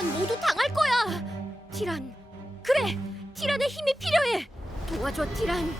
이러다간 모두 당할 거야. 티란, 그래, 티란의 힘이 필요해. 도와줘, 티란.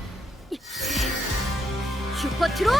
슈퍼트론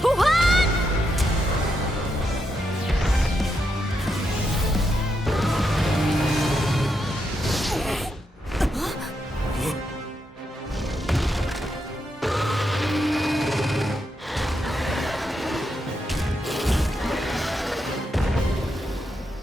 소환!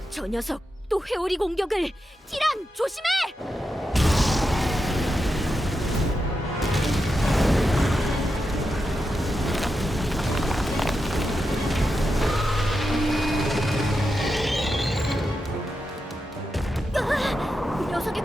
저 녀석 또 회오리 공격을 티란 조심해!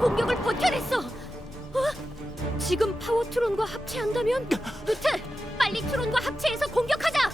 공격을 버텨냈어. 어? 지금 파워트론과 합체한다면 루트 빨리 트론과 합체해서 공격하자.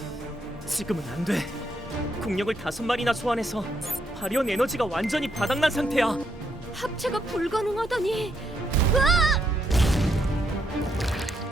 지금은 안 돼. 국력을 다섯 마리나 소환해서 발현 에너지가 완전히 바닥난 상태야. 합체가 불가능하다니. 으아!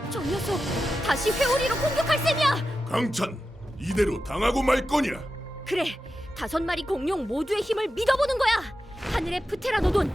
저 녀석 다시 회오리로 공격할 셈이야. 강찬 이대로 당하고 말 거냐? 그래, 다섯 마리 공룡 모두의 힘을 믿어보는 거야. 하늘의 프테라노돈,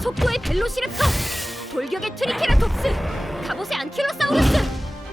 속도의 벨로시랩터, 돌격의 트리케라톱스, 갑옷의 안킬로사우루스,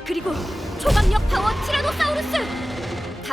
그리고 초강력 파워 티라노사우루스.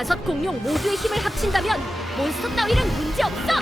다섯 공룡 모두의 힘을 합친다면 몬스터 따위는 문제 없어.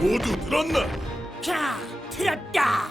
모두 들었나? 자, 들었다.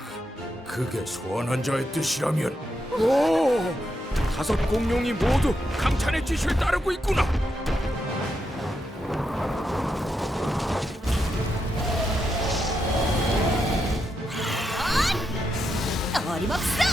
그게 소환한 자의 뜻이라면 오, 다섯 공룡이 모두 강찬의 지시를 따르고 있구나. 어림없어.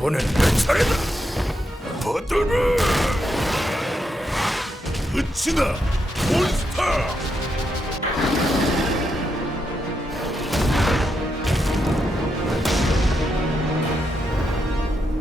이번엔 내 차례다. 끝이다 몬스터.